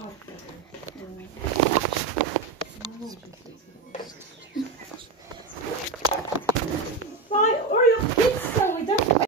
Oh, Aferin.